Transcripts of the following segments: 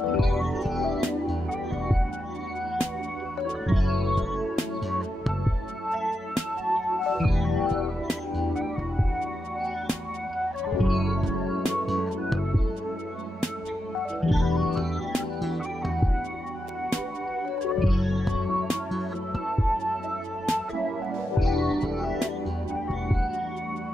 Thank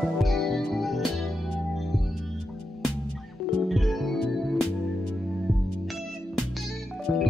thank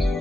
you.